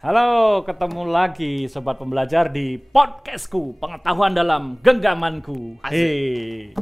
Halo, ketemu lagi sobat pembelajar di podcastku, pengetahuan dalam genggamanku. Hei.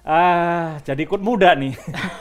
Ah, jadi ikut muda nih.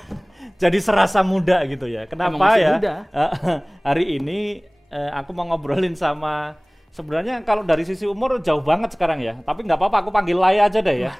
jadi serasa muda gitu ya. Kenapa ya? muda. Hari ini eh, aku mau ngobrolin sama sebenarnya kalau dari sisi umur jauh banget sekarang ya. Tapi nggak apa-apa, aku panggil Lai aja deh ya.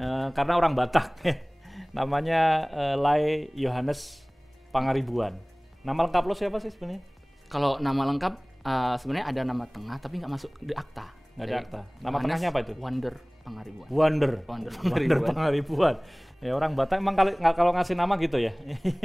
Eh, karena orang Batak. Namanya eh, Lai Yohanes Pangaribuan. Nama lengkap lo siapa sih sebenarnya? Kalau nama lengkap eh, sebenarnya ada nama tengah tapi nggak masuk di akta. Nggak ada akta. Nama tengahnya apa itu? Wonder Pangaribuan. Wonder. Wonder Wonder Pangaribuan. Pangaribuan. Ya orang Batak emang kalau kalau ngasih nama gitu ya.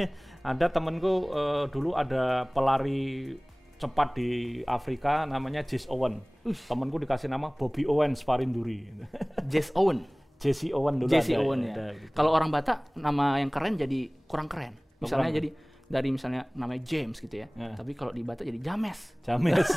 ada temenku eh, dulu ada pelari cepat di Afrika namanya Jesse Owen. Temenku dikasih nama Bobby Owen Sparinduri. Jesse Owen. Jesse Owen dulu Jesse ada, Owen ya. ada gitu. Kalau orang Batak nama yang keren jadi kurang keren. Misalnya kurang. jadi dari misalnya namanya James gitu ya. Ya. Tapi kalau di Batak jadi James. James.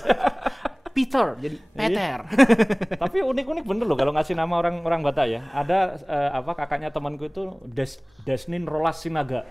Peter jadi Iya. Peter. Tapi unik-unik bener loh kalau ngasih nama orang orang Batak ya. Ada eh, apa kakaknya temanku itu Des, Desnin Rolas Sinaga.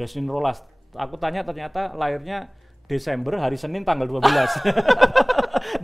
Desnin Rolas. Aku tanya ternyata lahirnya Desember hari Senin tanggal 12.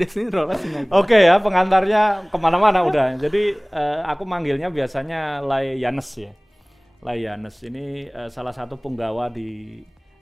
Destiny Roller Sinaga. Oke ya pengantarnya ke mana-mana udah. Jadi eh, aku manggilnya biasanya Lai Yanes ya. Lai Yanes ini eh, salah satu penggawa di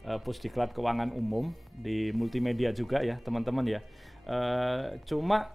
eh, Pusdiklat Keuangan Umum di multimedia juga ya teman-teman ya. Eh, cuma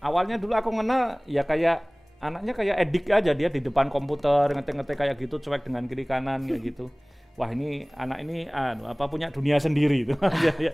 awalnya dulu aku kenal ya kayak anaknya kayak edik aja dia di depan komputer ngetik-ngetik kayak gitu cuek dengan kiri kanan kayak gitu. Wah ini anak ini anu, apa punya dunia sendiri itu. Ya, ya.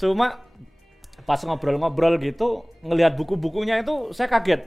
Cuma pas ngobrol-ngobrol gitu ngelihat buku-bukunya itu saya kaget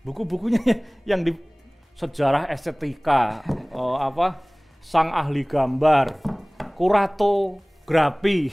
buku-bukunya yang di sejarah estetika oh, apa sang ahli gambar kuratografi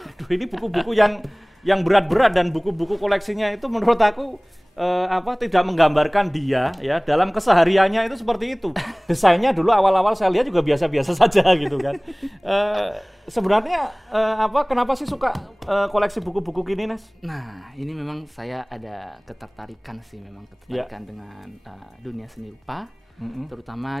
Aduh, ini buku-buku yang yang berat-berat dan buku-buku koleksinya itu menurut aku eh, apa tidak menggambarkan dia ya dalam kesehariannya itu seperti itu desainnya dulu awal-awal saya lihat juga biasa-biasa saja gitu kan Eh, sebenarnya eh, apa kenapa sih suka eh, koleksi buku-buku gini Nes? Nah, ini memang saya ada ketertarikan sih memang Ya. ketertarikan dengan uh, dunia seni rupa, Mm-mm. terutama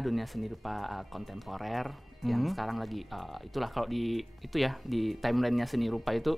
dunia seni rupa uh, kontemporer yang Mhm. sekarang lagi uh, itulah kalau di itu ya di timelinenya seni rupa itu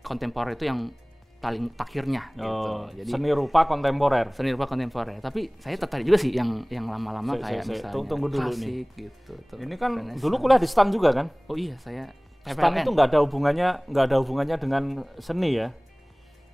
kontemporer itu yang paling takhirnya gitu. Oh, Jadi seni rupa kontemporer. seni rupa kontemporer. Tapi saya tertarik juga sih yang yang lama-lama kayak saya misalnya tunggu- tunggu dulu nih. klasik gitu. tuh, Ini kan Renaissance. dulu kuliah di STAN juga kan? Oh iya, saya STAN itu nggak ada hubungannya nggak ada hubungannya dengan seni ya.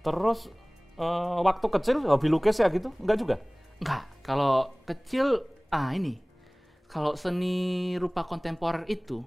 Terus eh, waktu kecil hobi lukis ya gitu? Enggak juga? Enggak, kalau kecil ah ini. Kalau seni rupa kontemporer itu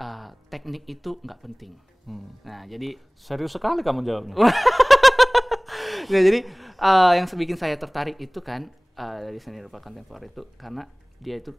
ah, teknik itu nggak penting. Hmm. Nah, jadi Serius sekali kamu jawabnya. nah, jadi ah, yang bikin saya tertarik itu kan ah, dari seni rupa kontemporer itu karena dia itu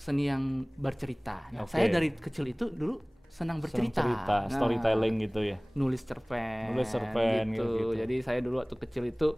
seni yang bercerita. Nah, Oke. saya dari kecil itu dulu senang Senang bercerita. cerita, Nah, storytelling gitu ya. nulis cerpen, Nulis cerpen, gitu. gitu. Jadi saya dulu waktu kecil itu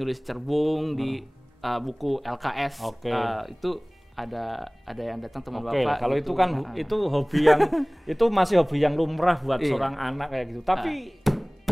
nulis cerbung di uh, buku LKS. Oke. Uh, itu ada ada yang datang teman Oke, bapak. kalau gitu. itu kan Nah, itu hobi yang itu masih hobi yang lumrah buat Iya. seorang anak kayak gitu. Tapi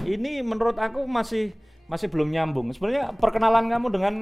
ini menurut aku masih masih belum nyambung. Sebenarnya perkenalan kamu dengan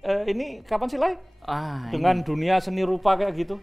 eh, ini kapan sih, Lai? ah, Dengan dunia seni rupa kayak gitu?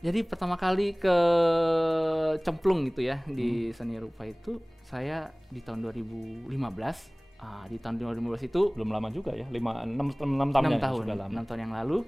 Jadi pertama kali ke cemplung gitu ya di Hmm. seni rupa itu saya di tahun 2015. Ah, di tahun 2015 itu Belum lama juga ya, 5 6 6 tahun 6 ya, tahun, sudah lama. 6 tahun yang lalu.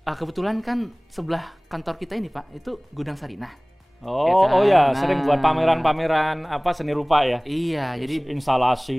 Ah, kebetulan kan sebelah kantor kita ini Pak, itu gudang Sarinah. Oh, kan? oh ya, sering buat Nah. pameran-pameran apa seni rupa ya. Iya, jadi instalasi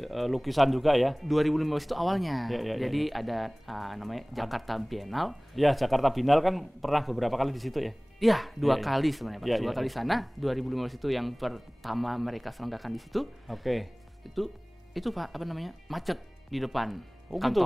eh, lukisan juga ya. 2015 itu awalnya. Ya, ya, ya, Jadi ada ah, namanya Jakarta Biennale. Ya, Jakarta Binal kan pernah beberapa kali di situ ya. Iya, dua Ya, ya. kali sebenarnya Pak. Ya, dua ya, kali ya. sana. 2015 itu yang pertama mereka selenggarakan di situ. Oke. Itu itu Pak, apa namanya? macet di depan Oh, gitu?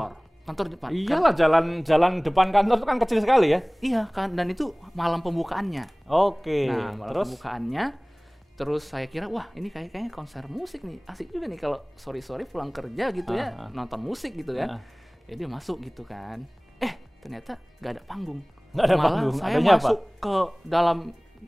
Kantor. Depan. Kan- Iyalah jalan-jalan depan kantor itu kan kecil sekali ya. iya kan dan itu malam pembukaannya. Oke. Nah, malam Terus pembukaannya terus saya kira wah ini kayak kayaknya konser musik nih asik juga nih kalau sorry sorry pulang kerja gitu ya Ah, ah. nonton musik gitu kan Ah. jadi masuk gitu kan eh ternyata nggak ada panggung Nggak ada Malah panggung. saya Adanya apa? masuk ke dalam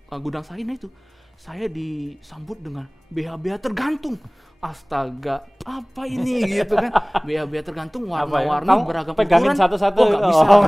uh, gudang Sarina itu saya disambut dengan BH-BH tergantung astaga apa ini gitu kan BH-BH tergantung ya? warna-warni Kamu beragam pegangin ukuran. satu-satu. oh nggak bisa Oh.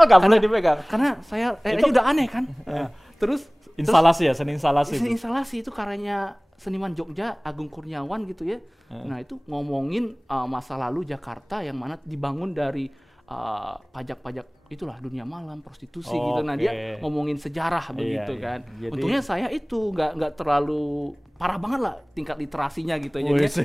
nggak boleh. Boleh dipegang. karena saya eh, Itu- udah aneh kan Eh. terus Instalasi ya, seni instalasi. Terus itu. instalasi itu karyanya seniman Jogja Agung Kurniawan gitu ya. Nah itu ngomongin uh, masa lalu Jakarta yang mana dibangun dari uh, pajak-pajak itulah dunia malam, prostitusi gitu. Nah dia Oke. ngomongin sejarah begitu iya. kan. Jadi- Untungnya saya itu nggak nggak terlalu parah banget lah tingkat literasinya gitu. Jadi Wis.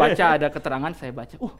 baca ada keterangan saya baca, uh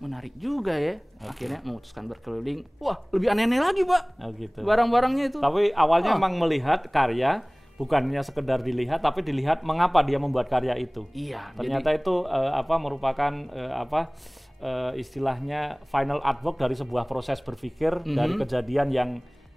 menarik juga ya. Akhirnya memutuskan berkeliling. Wah lebih aneh-aneh lagi pak. Oh, gitu. Barang-barangnya itu. Tapi awalnya Ah. emang melihat karya bukannya sekedar dilihat tapi dilihat mengapa dia membuat karya itu. Iya. Ternyata itu eh, apa merupakan eh, apa eh, istilahnya final artwork dari sebuah proses berpikir Mhm. dari kejadian yang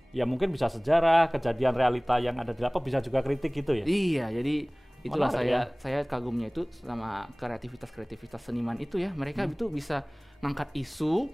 ya mungkin bisa sejarah, kejadian realita yang ada di apa bisa juga kritik gitu ya. Iya, jadi itulah Menarik saya ya. saya kagumnya itu sama kreativitas-kreativitas seniman itu ya. Mereka Hmm. itu bisa ngangkat isu,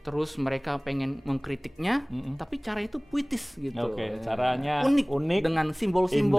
terus mereka pengen mengkritiknya, Mm-mm. tapi cara itu puitis gitu. Oke, Ya. caranya unik, unik, dengan simbol-simbol,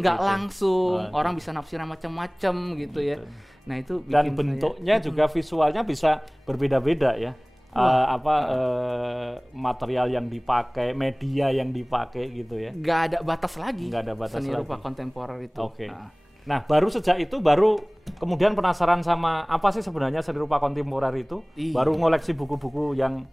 nggak gitu. langsung, Oh, orang bisa nafsirnya macam-macam gitu ya. Nah itu dan bikin saya- bentuknya juga visualnya bisa berbeda-beda ya. Eh, apa eh, material yang dipakai, media yang dipakai gitu ya. nggak ada batas lagi. Nggak ada batas seni rupa lagi. kontemporer itu. Oke. Nah, Nah, baru sejak itu baru kemudian penasaran sama apa sih sebenarnya seni rupa kontemporer itu? Iya. Baru ngoleksi buku-buku yang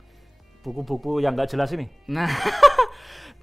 buku-buku yang nggak jelas ini. Nah,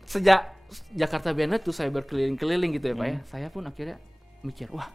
sejak Jakarta Biennale tuh saya berkeliling-keliling gitu ya Pak Hmm. ya. Saya pun akhirnya mikir, wah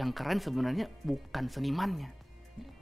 yang keren sebenarnya bukan senimannya,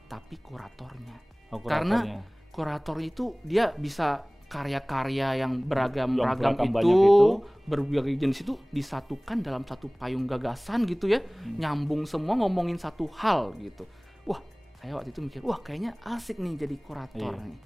tapi kuratornya. Oh, Karena kuratornya. kurator itu dia bisa karya-karya yang beragam-ragam beragam itu, itu. berbagai jenis itu disatukan dalam satu payung gagasan gitu ya, Hmm. nyambung semua ngomongin satu hal gitu. Wah, saya waktu itu mikir, wah kayaknya asik nih jadi kurator Iya. nih.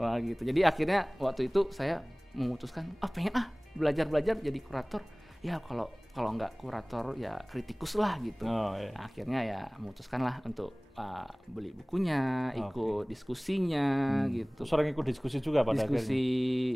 Wah gitu. Jadi akhirnya waktu itu saya memutuskan, ah pengen ah belajar-belajar jadi kurator. Ya kalau kalau nggak kurator ya kritikus lah gitu. Oh, iya. Nah, akhirnya ya memutuskan lah untuk uh, beli bukunya, ikut diskusinya gitu. Sering ikut diskusi juga pada Diskusi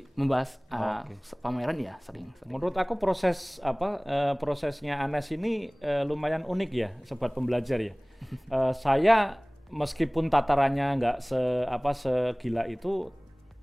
akhirnya. membahas uh, Oke. se- pameran ya sering. sering. Menurut aku proses apa eh, prosesnya Anes ini eh, lumayan unik ya, sobat pembelajar ya. Eh, saya meskipun tatarannya nggak se apa segila itu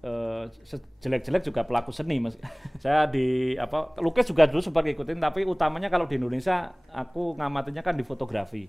eh, sejelek-jelek juga pelaku seni. Mas. saya di apa lukis juga dulu sempat ngikutin, tapi utamanya kalau di Indonesia aku ngamatinya kan di fotografi.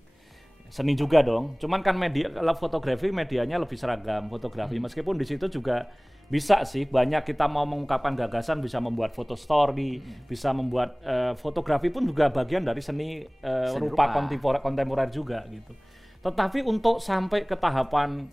Seni juga dong. Cuman kan media kalau fotografi medianya lebih seragam fotografi. Meskipun di situ juga bisa sih banyak kita mau mengungkapkan gagasan bisa membuat foto story, bisa membuat eh, fotografi pun juga bagian dari seni, eh, Seni rupa rupa. kontemporer, kontemporer juga gitu. Tetapi untuk sampai ke tahapan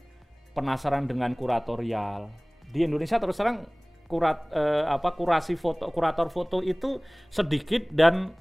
penasaran dengan kuratorial di Indonesia terus terang kurat eh, apa kurasi foto kurator foto itu sedikit dan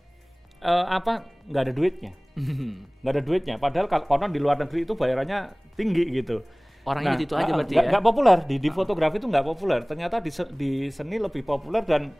eh, apa nggak ada duitnya. Nggak ada duitnya. Padahal kalau konon di luar negeri itu bayarannya tinggi gitu. Orangnya itu aja ah, berarti nggak- ya. nggak populer. Di, di fotografi itu nggak populer. Ternyata di, di seni lebih populer dan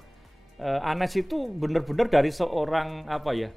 eh, Anes itu benar-benar dari seorang apa ya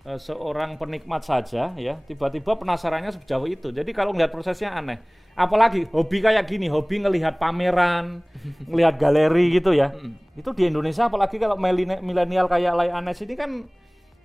seorang penikmat saja ya tiba-tiba penasarannya sejauh itu. Jadi kalau ngelihat prosesnya aneh apalagi hobi kayak gini hobi ngelihat pameran ngelihat galeri gitu ya. Itu di Indonesia apalagi kalau milenial kayak Lai Anes ini kan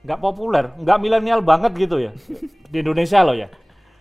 nggak populer nggak milenial banget gitu ya. Di Indonesia loh ya.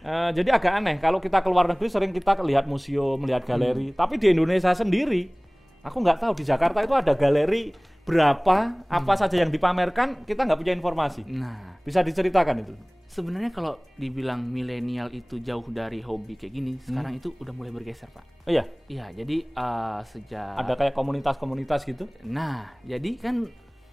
Eh, jadi agak aneh kalau kita keluar negeri sering kita lihat museum melihat galeri. Tapi di Indonesia sendiri aku nggak tahu di Jakarta itu ada galeri berapa apa saja yang dipamerkan kita nggak punya informasi. Nah, bisa diceritakan itu sebenarnya kalau dibilang milenial itu jauh dari hobi kayak gini, Hmm. sekarang itu udah mulai bergeser, Pak. oh iya Iya, jadi uh, sejak ada kayak komunitas-komunitas gitu Nah, jadi kan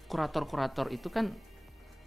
kurator-kurator itu kan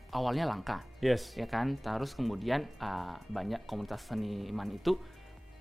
awalnya langka, yes ya kan? Terus kemudian uh, banyak komunitas seniman itu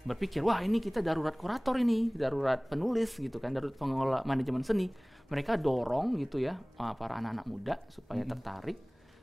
berpikir, wah ini kita darurat kurator ini, darurat penulis gitu kan, darurat pengelola manajemen seni. Mereka dorong gitu ya uh, para anak-anak muda supaya tertarik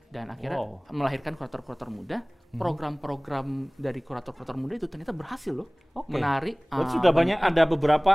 dan akhirnya Wow. melahirkan kurator-kurator muda. Program-program dari kurator-kurator muda itu ternyata berhasil loh, Oke. menarik. Berarti uh, sudah banyak ada beberapa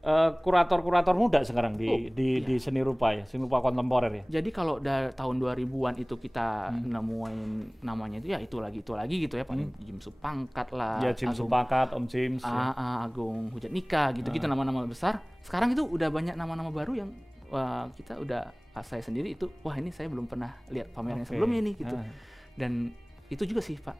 eh, kurator-kurator muda sekarang di Oh, di, di seni rupa ya seni rupa kontemporer ya Jadi kalau dari tahun 2000-an itu kita Hmm. nemuin namanya itu ya itu lagi itu lagi gitu ya paling Jim Supangkat lah, ya Jim Agung, Supakat Om James ya. Ah, ah, Agung Hujat Nika gitu-gitu nama-nama besar. Sekarang itu udah banyak nama-nama baru yang wah, kita udah ah, saya sendiri itu wah ini saya belum pernah lihat pamerannya Oke. sebelumnya nih gitu. Ah. Dan itu juga sih Pak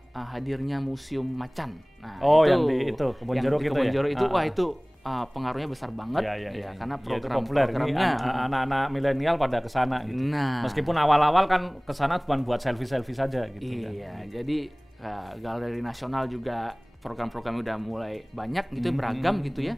ah, hadirnya Museum Macan. Nah, Oh, yang di itu, Kebon yang Jeruk itu ya? Jeruk itu Ah, wah ah. itu uh, pengaruhnya besar banget Ya, ya, ya, karena ya, itu program populer. Ini programnya an- anak-anak milenial pada ke sana gitu. nah Meskipun awal-awal kan ke sana cuma buat selfie-selfie saja gitu kan. iya jadi uh, galeri nasional juga program-programnya udah mulai banyak gitu ya, Hmm, beragam hmm, gitu ya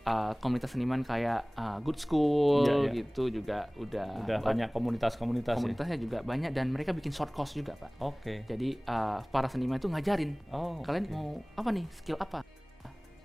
Uh, komunitas seniman kayak uh, Good School Iya, iya. gitu juga udah Udah banyak komunitas-komunitas ya. komunitasnya juga banyak dan mereka bikin short course juga pak Oke. jadi uh, para seniman itu ngajarin Oh. kalian oke. mau apa nih skill apa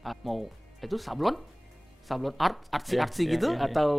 Ah, mau itu sablon sablon art artsy Iya, artsy iya, gitu iya, iya. atau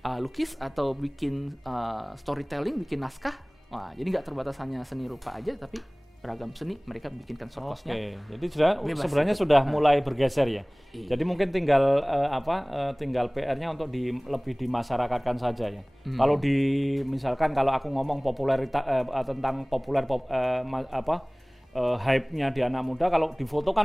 ah, lukis atau bikin ah, storytelling bikin naskah wah jadi nggak terbatas hanya seni rupa aja tapi beragam seni mereka bikinkan short Oke, course-nya jadi sudah Bebas sebenarnya itu. sudah Ah. mulai bergeser ya. Iya. Jadi mungkin tinggal eh, apa eh, tinggal PR-nya untuk di lebih dimasyarakatkan saja ya. Hmm. Kalau di misalkan kalau aku ngomong popularitas eh, tentang populer pop, ma- apa eh, hype-nya di anak muda kalau di foto kan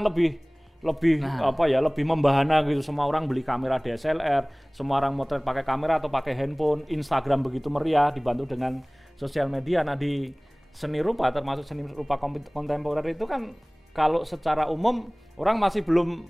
lebih lebih Nah. apa ya lebih membahana gitu semua orang beli kamera DSLR semua orang motret pakai kamera atau pakai handphone Instagram begitu meriah dibantu dengan sosial media nah di seni rupa termasuk seni rupa kontemporer itu kan kalau secara umum orang masih belum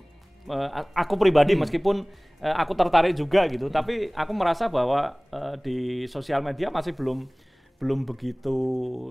a- aku pribadi meskipun eh, aku tertarik juga gitu tapi aku merasa bahwa eh, di sosial media masih belum belum begitu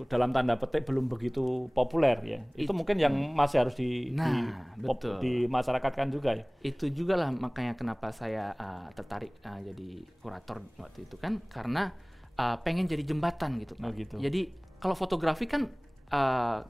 dalam tanda petik belum begitu populer ya. Itu mungkin yang masih harus di, Nah, di pop- betul. dimasyarakatkan juga ya. Itu juga lah makanya kenapa saya ah, tertarik ah, jadi kurator waktu itu kan karena ah, pengen jadi jembatan gitu Oh, gitu. jadi kalau fotografi kan ah,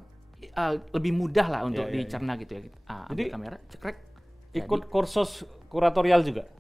ah, lebih mudah lah untuk Iya, iya, iya. dicerna gitu ya. Ambil Jadi, kamera cekrek. ikut kursus kuratorial juga?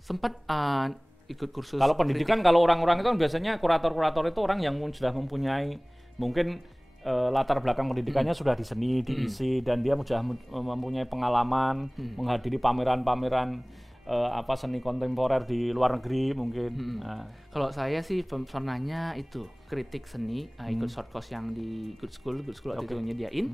Sempat ah, ikut kursus kalau kritik. pendidikan kalau orang-orang itu kan biasanya kurator-kurator itu orang yang sudah mempunyai mungkin eh, latar belakang pendidikannya sudah di seni diisi dan dia sudah mempunyai pengalaman menghadiri pameran-pameran eh, apa seni kontemporer di luar negeri mungkin Nah, Kalau saya sih pernahnya itu kritik seni, uh, ikut short course yang di Good School, Good School waktu Hmm. Hmm, itu nyediain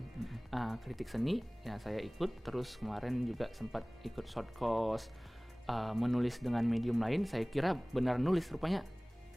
uh, kritik seni, ya saya ikut. Terus kemarin juga sempat ikut short course uh, menulis dengan medium lain. Saya kira benar nulis, rupanya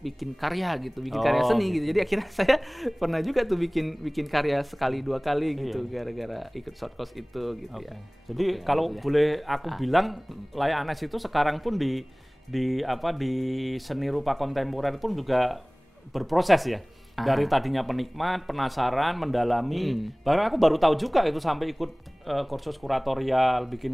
bikin karya gitu, bikin karya Oh, seni gitu. gitu. Jadi akhirnya saya pernah juga tuh bikin bikin karya sekali dua kali gitu, Iya. gara-gara ikut short course itu gitu Oke. ya. Jadi Oke, kalau alhamdulillah. boleh aku Ah. bilang layak Anes itu sekarang pun di di apa di seni rupa kontemporer pun juga berproses ya. Ah. Dari tadinya penikmat, penasaran, mendalami. Hmm. Bahkan aku baru tahu juga itu sampai ikut eh, kursus kuratorial, bikin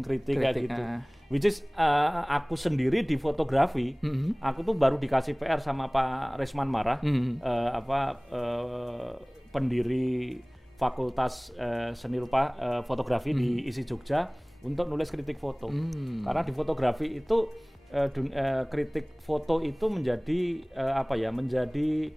kritik, kayak Kritik, gitu. ah. Which is eh, aku sendiri di fotografi, Mhm. aku tuh baru dikasih PR sama Pak Resman Marah, Mhm. eh, apa eh, pendiri Fakultas eh, Seni Rupa eh, Fotografi di ISI Jogja untuk nulis kritik foto. Hmm. Karena di fotografi itu eh, dun- eh, kritik foto itu menjadi eh, apa ya? Menjadi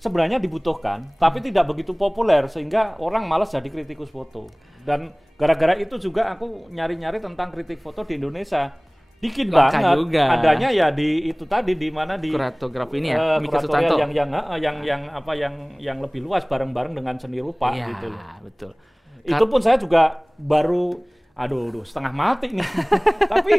sebenarnya dibutuhkan, tapi tidak begitu populer sehingga orang malas jadi kritikus foto. Dan gara-gara itu juga aku nyari-nyari tentang kritik foto di Indonesia. Dikit banget. juga. Adanya ya di itu tadi di mana di Kuratografi ini ya, eh, Mika Sutanto. yang yang eh, yang yang apa yang yang lebih luas bareng-bareng dengan seni rupa Iya, gitu loh. betul. Itu pun saya juga baru aduh, aduh setengah mati nih. Tapi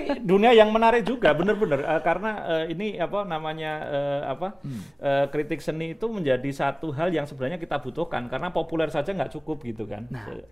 dunia yang menarik juga bener-bener eh, karena eh, ini apa namanya eh, apa Hmm. eh, kritik seni itu menjadi satu hal yang sebenarnya kita butuhkan karena populer saja nggak cukup gitu kan. Nah, Se-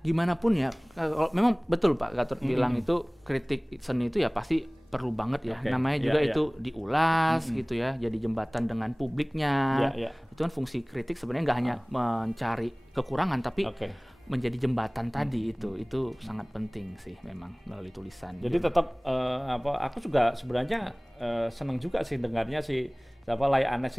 gimana pun ya kalau memang betul Pak Gatot Mm-mm. bilang itu kritik seni itu ya pasti perlu banget ya Oke, namanya iya, juga iya. itu diulas gitu ya jadi jembatan dengan publiknya Iya, iya. itu kan fungsi kritik sebenarnya nggak hanya mencari kekurangan tapi Oke. Menjadi jembatan tadi itu itu sangat penting sih memang melalui tulisan. Jadi tetap eh, apa aku juga sebenarnya eh, seneng juga sih dengarnya si siapa Lai Anes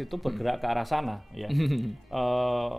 itu bergerak ke arah sana ya. Eh,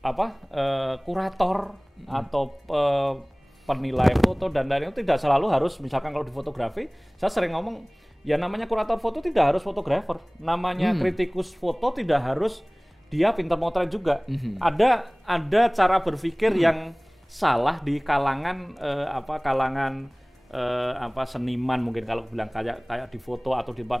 apa eh, kurator atau eh, penilai foto dan lain itu tidak selalu harus misalkan kalau di fotografi saya sering ngomong ya namanya kurator foto tidak harus fotografer namanya kritikus foto tidak harus dia pintar motret juga. Ada ada cara berpikir yang salah di kalangan eh, apa kalangan eh, apa seniman mungkin. Kalau bilang kayak kayak di foto atau di tempat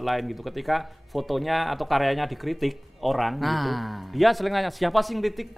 lain gitu. Ketika fotonya atau karyanya dikritik orang gitu Nah. dia sering nanya siapa sih yang kritik?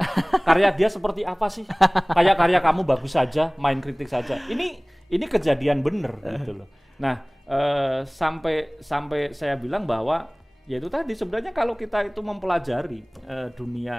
Karya dia seperti apa sih? Kayak karya kamu bagus saja main kritik saja. Ini ini kejadian bener gitu loh. Nah eh, sampai sampai saya bilang bahwa yaitu tadi sebenarnya kalau kita itu mempelajari eh, dunia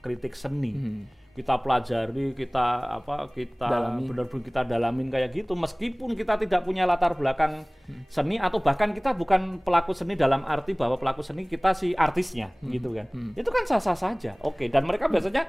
kritik seni Hmm. kita pelajari, kita apa, kita benar-benar kita dalamin kayak gitu. Meskipun kita tidak punya latar belakang seni atau bahkan kita bukan pelaku seni dalam arti bahwa pelaku seni kita si artisnya, gitu kan. Itu kan sah-sah saja. Oke, dan mereka biasanya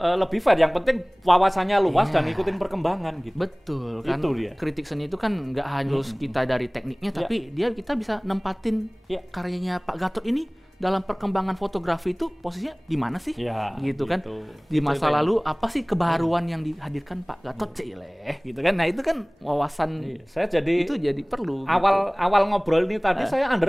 eh, lebih fair. Yang penting wawasannya luas dan Iya. ikutin perkembangan gitu. Betul kan. Itu dia. Kritik seni itu kan nggak harus kita dari tekniknya, tapi dia kita bisa nempatin Ya. karyanya Pak Gatot ini dalam perkembangan fotografi itu posisinya di mana sih? Ya, gitu kan. gitu. Di masa yang- lalu apa sih kebaruan yang dihadirkan Pak Gatot Cileh gitu kan. Nah, itu kan wawasan Iya, saya jadi itu jadi perlu. gitu. awal awal ngobrol ini tadi Eh. saya under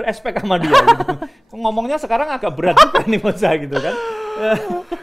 expect sama dia gitu. Ngomongnya sekarang agak berat juga nih saya gitu kan.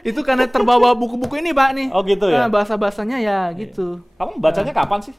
Itu karena terbawa buku-buku ini, Pak nih. Oh gitu ya. Nah, bahasa-bahasanya ya gitu. Kamu bacanya kapan sih?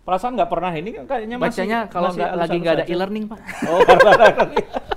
Perasaan nggak pernah ini kan kayaknya masih Bacanya kalau masih nggak lagi nggak ada e-learning, Pak. Oh,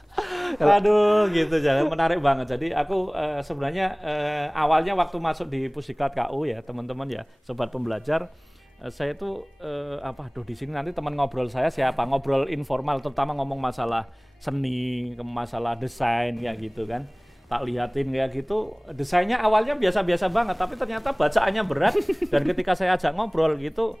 Aduh, gitu jadi menarik banget. Jadi aku eh, sebenarnya eh, awalnya waktu masuk di Pusdiklat KU ya, teman-teman ya, sobat pembelajar, eh, saya tuh eh, apa aduh di sini nanti teman ngobrol saya siapa? Ngobrol informal terutama ngomong masalah seni, masalah desain ya gitu kan. Tak liatin kayak gitu, desainnya awalnya biasa-biasa banget, tapi ternyata bacaannya berat dan ketika saya ajak ngobrol gitu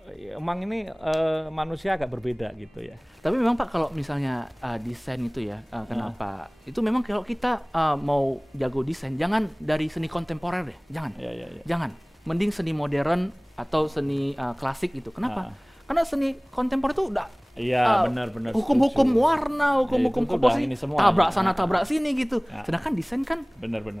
emang ini eh, manusia agak berbeda gitu ya. Tapi memang Pak kalau misalnya uh, desain itu ya, uh, kenapa? Itu memang kalau kita uh, mau jago desain, jangan dari seni kontemporer deh, jangan, Ya ya ya. jangan. Mending seni modern atau seni uh, klasik gitu. Kenapa? Ah. Karena seni kontemporer itu udah Iya, uh, benar-benar. hukum-hukum setuju. warna, hukum-hukum itu udah komposisi, ini semua. tabrak Ah. sana tabrak sini gitu. Ah. Sedangkan desain kan Benar-benar.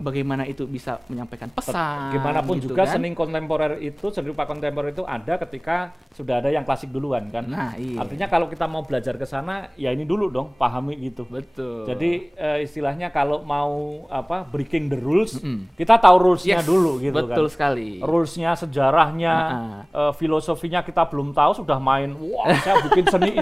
bagaimana itu bisa menyampaikan pesan. Gimana pun gitu juga kan. seni kontemporer itu, seni rupa kontemporer itu ada ketika sudah ada yang klasik duluan kan. Nah, iya. Artinya kalau kita mau belajar ke sana, ya ini dulu dong, pahami gitu. betul. Jadi eh, istilahnya kalau mau apa breaking the rules, Mm-mm. kita tahu rulesnya Yes, dulu gitu betul kan. sekali. Rulesnya, sejarahnya, Ah. eh, filosofinya kita belum tahu sudah main. Wah, saya bikin seni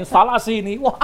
instalasi ini. Wah,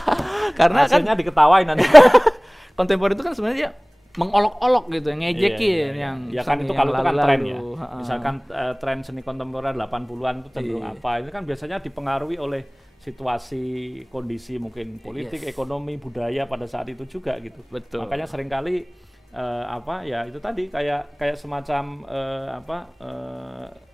Karena kan hasilnya diketawain nanti. kontemporer itu kan sebenarnya mengolok-olok gitu, ngejekin Iya, iya, iya. yang ya kan itu kalau itu kan tren ya. Misalkan eh, tren seni kontemporer 80-an itu cenderung Iya. apa? Ini kan biasanya dipengaruhi oleh situasi kondisi mungkin politik, Yes. ekonomi, budaya pada saat itu juga gitu. Betul. Makanya sering kali eh, apa ya itu tadi kayak kayak semacam eh, apa eh,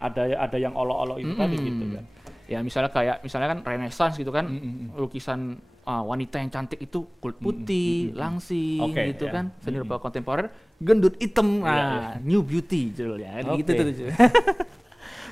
ada ada yang olok-olok itu tadi Mm-mm. gitu kan. Ya misalnya kayak misalnya kan Renaissance gitu kan, Mm-mm. lukisan ah, wanita yang cantik itu kulit putih, langsing Oke, gitu ya. kan, seni rupa kontemporer, gendut hitam, Iya, nah, new beauty judulnya, gitu Oke. tuh.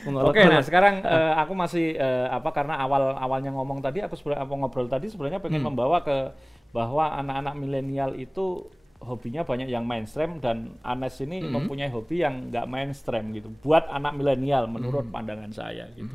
Oke, nah sekarang eh, aku masih eh, apa karena awal awalnya ngomong tadi aku sebenarnya ngobrol tadi sebenarnya pengen Hmm. membawa ke bahwa anak-anak milenial itu hobinya banyak yang mainstream dan Anes ini Hmm. mempunyai hobi yang nggak mainstream gitu. Buat anak milenial menurut Hmm. pandangan saya gitu.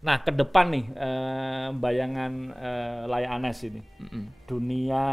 Nah, ke depan nih eh, bayangan eh, Laya Anes ini. Mm-mm. Dunia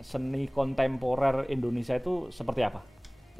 seni kontemporer Indonesia itu seperti apa?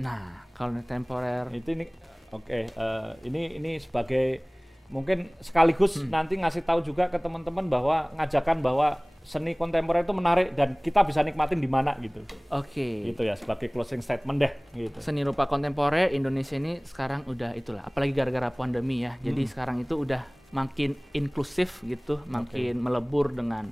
Nah, kalau temporer, itu ini oke eh, ini ini sebagai mungkin sekaligus Hmm. nanti ngasih tahu juga ke teman-teman bahwa ngajakan bahwa seni kontemporer itu menarik dan kita bisa nikmatin di mana gitu oke. gitu ya sebagai closing statement deh gitu Seni rupa kontemporer Indonesia ini sekarang udah itulah, apalagi gara-gara pandemi ya. Jadi Hmm. sekarang itu udah makin inklusif gitu, makin melebur dengan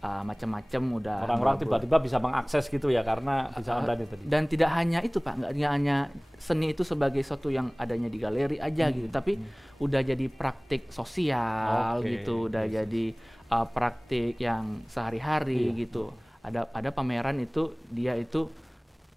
uh, macam-macam udah orang-orang tiba-tiba bisa mengakses gitu ya karena bisa Uh, online tadi Dan tidak hanya itu Pak, nggak hanya seni itu sebagai sesuatu yang adanya di galeri aja Hmm, gitu, tapi udah jadi praktik sosial Oke, gitu, udah yes. jadi uh, praktik yang sehari-hari Iya, gitu. Ada ada pameran itu dia itu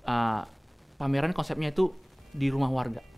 uh, pameran konsepnya itu di rumah warga.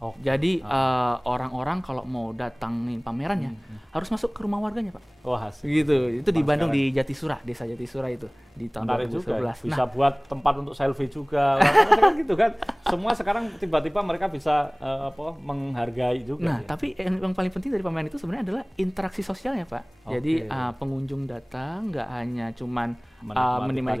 Oh Jadi uh, orang-orang kalau mau datangin pamerannya Hmm, harus masuk ke rumah warganya Pak. wah asik. Gitu. Itu di Bandung sekarang. di Jatisura, Desa Jatisura itu di tahun menarik juga ya. 2011. bisa buat tempat untuk selfie juga Orang-orang kan gitu kan semua sekarang tiba-tiba mereka bisa eh, apa menghargai juga Nah, ya. tapi yang, yang paling penting dari pameran itu sebenarnya adalah interaksi sosialnya, Pak. Jadi Oke. uh, pengunjung datang nggak hanya cuman uh, Menikmati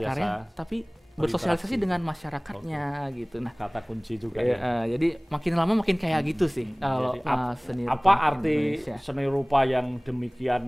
karya tapi bersosialisasi dengan masyarakatnya gitu. Nah, kata kunci juga ya, ya. uh, jadi makin lama makin kayak gitu sih kalau Jadi uh, seni apa rupa arti Indonesia. seni rupa yang demikian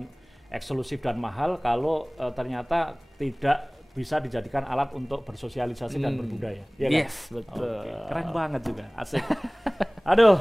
eksklusif dan mahal kalau eh, ternyata tidak bisa dijadikan alat untuk bersosialisasi dan Hmm. berbudaya ya kan? Yes, betul. Oke, keren banget juga asik aduh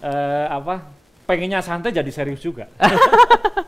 eh, apa pengennya santai jadi serius juga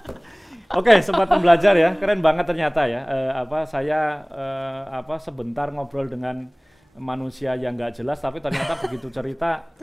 Oke, sempat belajar ya, keren banget ternyata ya. Eh, apa saya eh, apa sebentar ngobrol dengan manusia yang nggak jelas tapi ternyata begitu cerita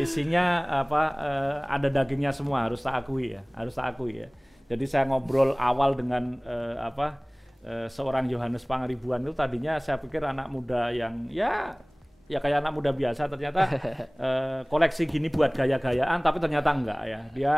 isinya apa eh, ada dagingnya semua harus tak akui ya harus tak akui ya. Jadi saya ngobrol awal dengan eh, apa eh, seorang Yohanes Pangaribuan itu tadinya saya pikir anak muda yang ya ya kayak anak muda biasa ternyata eh, koleksi gini buat gaya-gayaan tapi ternyata enggak ya. Dia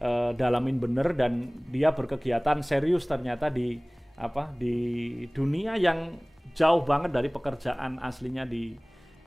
eh, dalamin bener dan dia berkegiatan serius ternyata di apa di dunia yang jauh banget dari pekerjaan aslinya di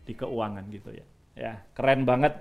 di keuangan gitu ya. Ya, keren banget.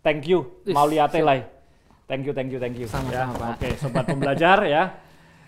Thank you Is, Mauliate. Lai. Thank you, thank you, thank you. Sama-sama, ya, Pak. Oke, sobat pembelajar ya.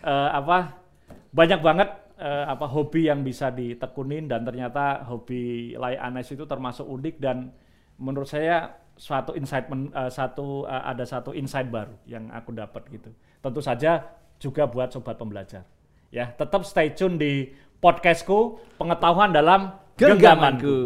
Eh, apa banyak banget eh, apa hobi yang bisa ditekunin dan ternyata hobi Lai Anes itu termasuk unik dan menurut saya suatu insight men- eh, satu eh, ada satu insight baru yang aku dapat gitu. Tentu saja juga buat sobat pembelajar. Ya, tetap stay tune di podcastku pengetahuan dalam genggamanku. Genggamanku.